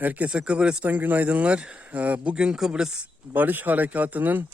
Herkese Kıbrıs'tan günaydınlar. Ee, Bugün Kıbrıs Barış Harekatı'nın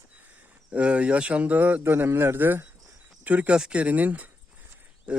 e, yaşandığı dönemlerde Türk askerinin e,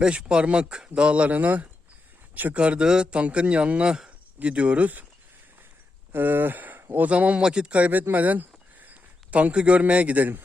beş parmak dağlarına çıkardığı tankın yanına gidiyoruz. Ee, O zaman vakit kaybetmeden tankı görmeye gidelim.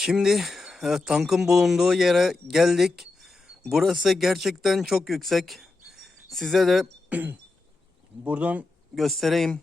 Şimdi e, tankın bulunduğu yere geldik. Burası gerçekten çok yüksek. Size de buradan göstereyim.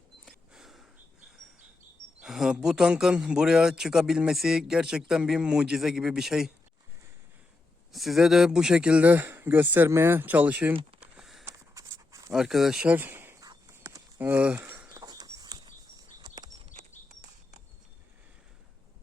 E, Bu tankın buraya çıkabilmesi gerçekten bir mucize gibi bir şey. Size de bu şekilde göstermeye çalışayım. Arkadaşlar. E,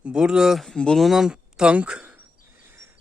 Burada bulunan tank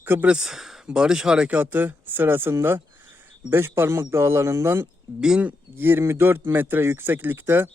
Kıbrıs Barış Harekatı sırasında Beş Parmak Dağları'ndan 1024 metre yükseklikte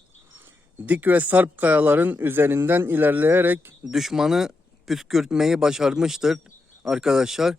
dik ve sarp kayaların üzerinden ilerleyerek düşmanı püskürtmeyi başarmıştır arkadaşlar.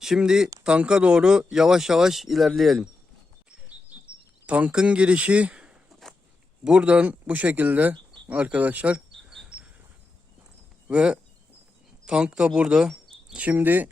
Şimdi tanka doğru yavaş yavaş ilerleyelim. Tankın girişi buradan bu şekilde arkadaşlar. Ve tank da burada. Şimdi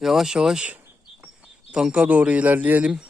yavaş yavaş tanka doğru ilerleyelim.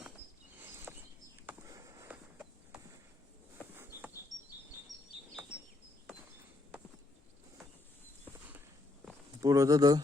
Burada da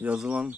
yazılan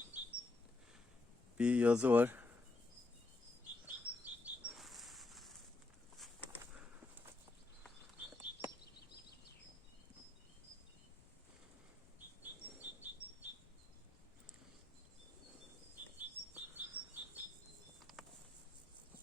bir yazı var.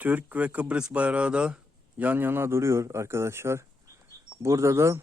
Türk ve Kıbrıs bayrağı da yan yana duruyor arkadaşlar. Burada da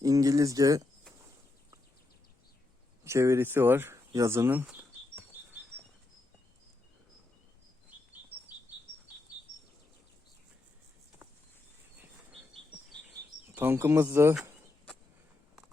İngilizce çevirisi var yazının. Tankımız da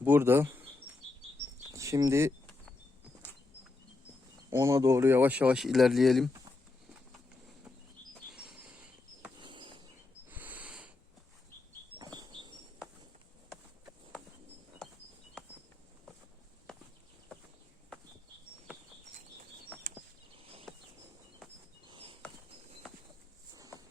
burada. Şimdi ona doğru yavaş yavaş ilerleyelim.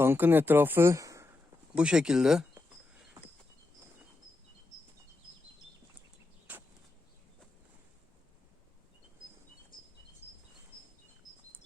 Tankın etrafı bu şekilde.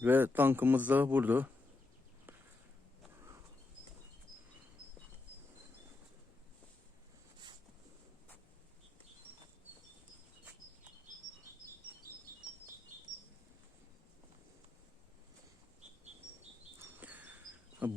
Ve tankımız da burada.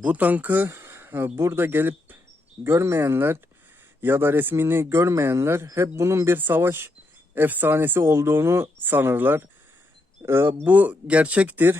Bu tankı e, burada gelip görmeyenler ya da resmini görmeyenler hep bunun bir savaş efsanesi olduğunu sanırlar. E, Bu gerçektir.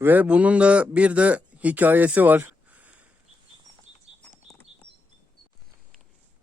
Ve bunun da bir de hikayesi var.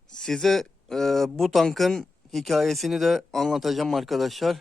Size e, bu tankın hikayesini de anlatacağım arkadaşlar.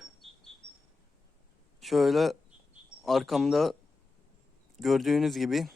Şöyle arkamda gördüğünüz gibi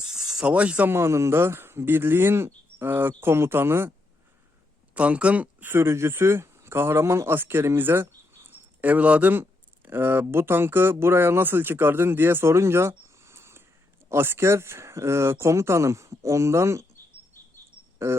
savaş zamanında birliğin e, komutanı tankın sürücüsü kahraman askerimize evladım e, bu tankı buraya nasıl çıkardın diye sorunca asker e, komutanım ondan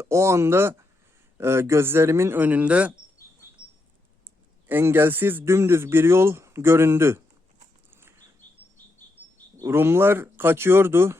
o anda gözlerimin önünde engelsiz dümdüz bir yol göründü. Rumlar kaçıyordu.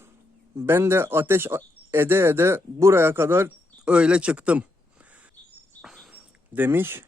Ben de ateş ede ede buraya kadar öyle çıktım. Demiş.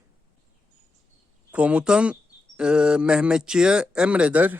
Komutan e, Mehmetçiye emreder.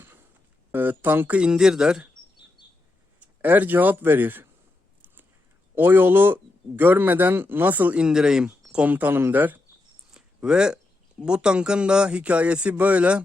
E, tankı indir der. Er cevap verir. O yolu görmeden nasıl indireyim komutanım der. Ve bu tankın da hikayesi böyle.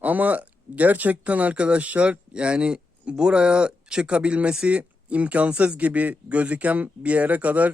Ama gerçekten arkadaşlar yani buraya çıkabilmesi imkansız gibi gözüken bir yere kadar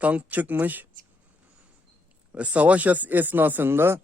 tank çıkmış. Ve savaş es- esnasında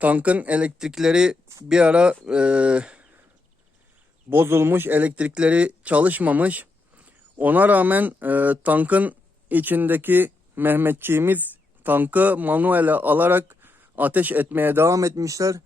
tankın elektrikleri bir ara e, bozulmuş, elektrikleri çalışmamış. Ona rağmen e, tankın içindeki Mehmetçiğimiz tankı manuele alarak ateş etmeye devam etmişler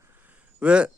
ve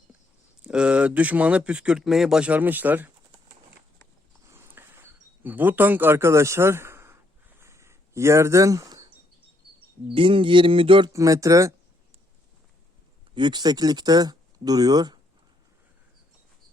e, düşmanı püskürtmeyi başarmışlar. Bu tank arkadaşlar yerden 1024 metre yükseklikte duruyor.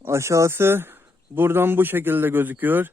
Aşağısı buradan bu şekilde gözüküyor.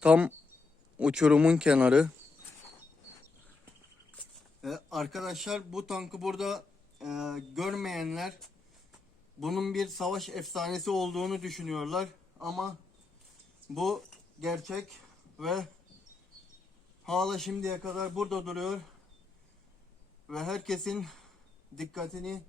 Tam uçurumun kenarı. Arkadaşlar bu tankı burada e, görmeyenler bunun bir savaş efsanesi olduğunu düşünüyorlar ama bu gerçek ve hala şimdiye kadar burada duruyor ve herkesin dikkatini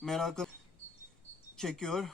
merakını çekiyor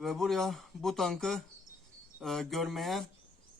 ve buraya bu tankı e, görmeye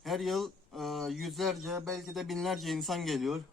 her yıl e, yüzlerce belki de binlerce insan geliyor.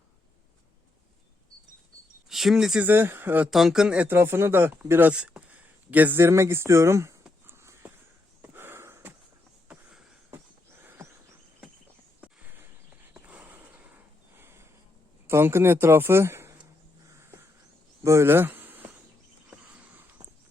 Şimdi size e, tankın etrafını da biraz gezdirmek istiyorum. Tankın etrafı böyle.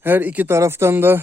Her iki taraftan da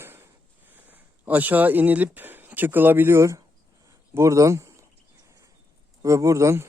aşağı inilip çıkılabiliyor. Buradan ve buradan.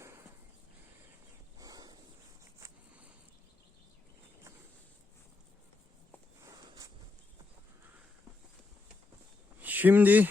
Şimdi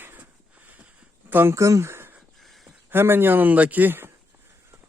tankın hemen yanındaki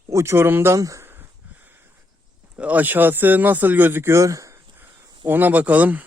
uçurumdan aşağısı nasıl gözüküyor ona bakalım.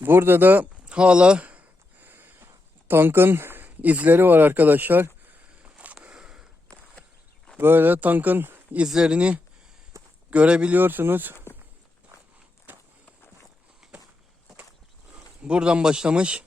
Burada da hala tankın izleri var arkadaşlar. Böyle tankın izlerini görebiliyorsunuz. Buradan başlamış.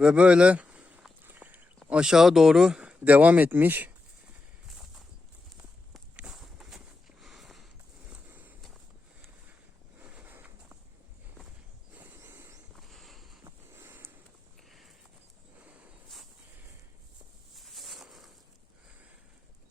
Ve böyle aşağı doğru devam etmiş.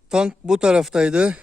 Tank bu taraftaydı.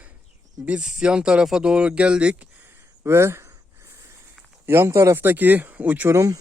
Biz yan tarafa doğru geldik ve yan taraftaki uçurum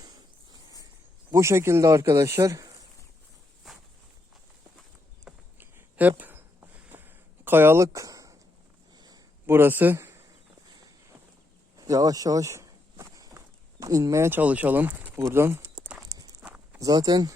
bu şekilde arkadaşlar. Hep kayalık burası. Yavaş yavaş inmeye çalışalım buradan. Zaten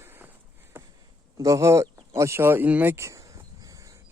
daha aşağı inmek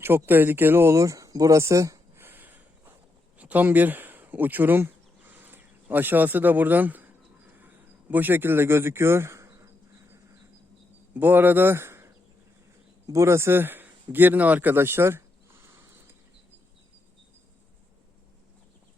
çok tehlikeli olur. Burası tam bir uçurum. Aşağısı da buradan bu şekilde gözüküyor. Bu arada burası Girne arkadaşlar.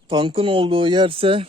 Tankın olduğu yerse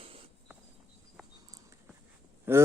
e,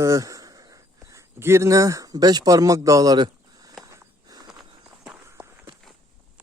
Girne Beş Parmak Dağları.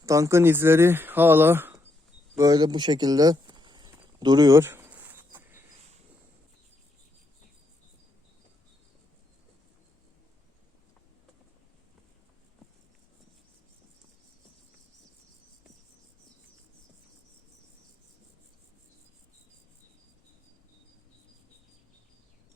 Tankın izleri hala böyle bu şekilde duruyor.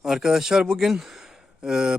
Arkadaşlar bugün e,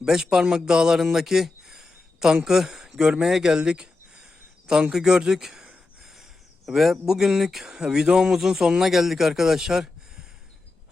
Beş Parmak Dağları'ndaki tankı görmeye geldik. Tankı gördük. Ve bugünlük videomuzun sonuna geldik arkadaşlar.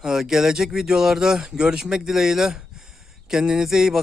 E, Gelecek videolarda görüşmek dileğiyle. Kendinize iyi bakın.